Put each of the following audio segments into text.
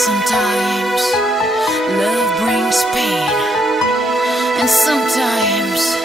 Sometimes love brings pain, and sometimes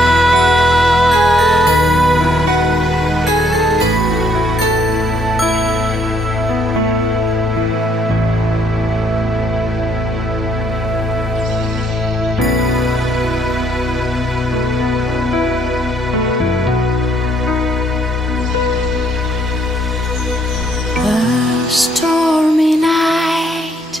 stormy night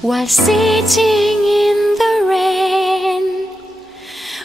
while sitting in the rain,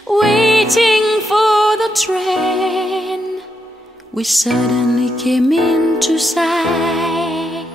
waiting for the train, we suddenly came into sight.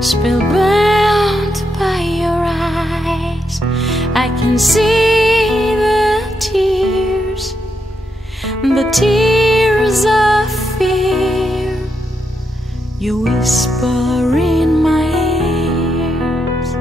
Spellbound by your eyes, I can see the tears the tears you whisper in my ears.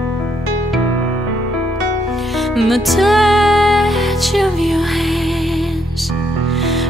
The touch of your hands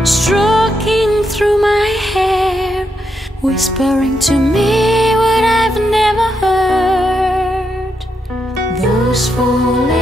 stroking through my hair whispering to me what I've never heard. Those four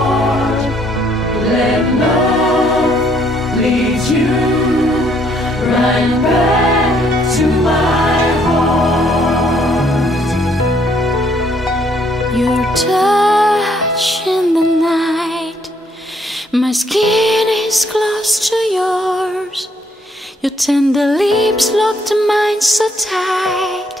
tender lips locked mine so tight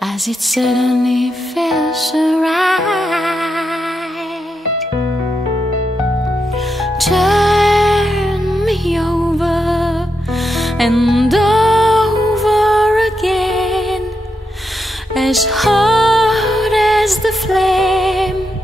as it suddenly felt so right. And over again, as hard as the flame,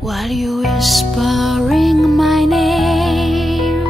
while you whispering my name.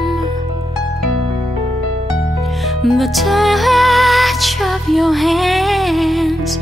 The touch of your hands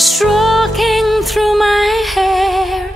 stroking through my hair,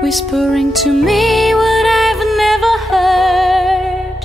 whispering to me what I've never heard.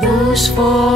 Those four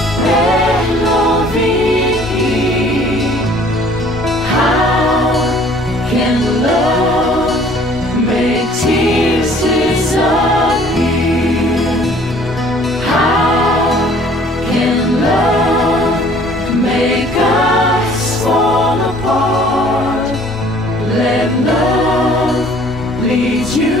Lead you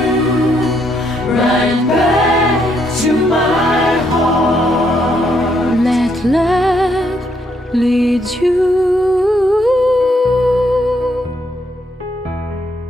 right back to my heart. Let love lead you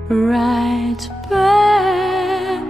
right back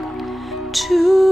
to.